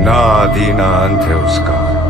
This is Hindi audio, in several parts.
ना आदि ना अंत है उसका।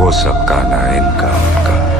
वो सबका ना इनका, उनका।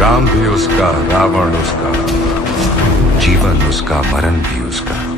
राम भी उसका, रावण उसका। जीवन उसका, मरण भी उसका।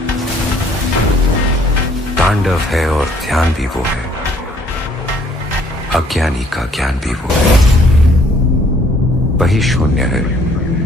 तांडव है और ध्यान भी वो है। अज्ञानी का ज्ञान भी वो है। वही शून्य है,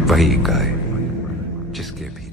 वही गाय जिसके भी